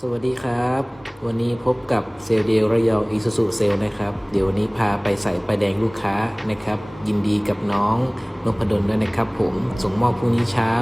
สวัสดีครับ วันนี้พบกับเซลเดียวระยองอีซูซูเซลนะครับ เดี๋ยววันนี้พาไปใส่ประแดงลูกค้านะครับ ยินดีกับน้องนพดลด้วยนะครับ ผมส่งมอบพรุ่งนี้เช้า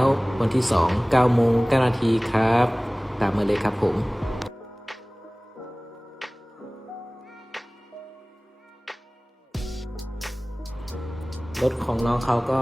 วันที่ 2 9โมง9นาทีครับ ตามมาเลยครับผมรถของน้องเขาก็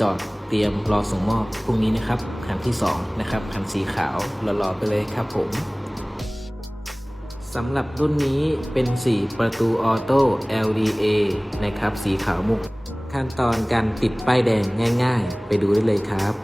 จอดเตรียมรอส่งมอบพรุ่งนี้นะครับคันที่ 2 นะครับคันสีขาวรอๆไปเลยครับผมสำหรับรุ่นนี้เป็น 4 ประตูออโต้ LDA นะครับ สีขาวมุก ขั้นตอนการติดป้ายแดงง่าย ๆ ไปดูได้เลยครับ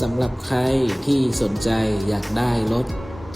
สำหรับใครที่สนใจอยากได้รถ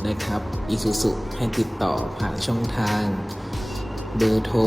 นะครับ Isuzu ให้ติดต่อผ่านช่องทาง เบอร์โทร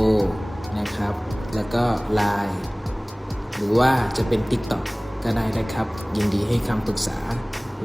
นะครับ แล้วก็ Line หรือว่าจะเป็น TikTok ก็ได้นะครับ ยินดีให้คำปรึกษา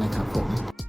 นะครับผม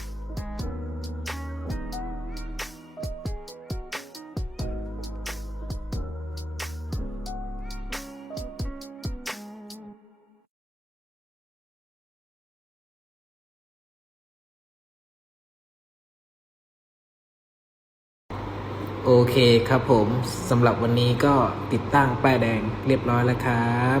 โอเคครับผมสำหรับวันนี้ก็ติดตั้งป้ายแดงเรียบร้อยแล้วครับ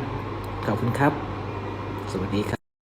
ขอบคุณครับ สวัสดีครับ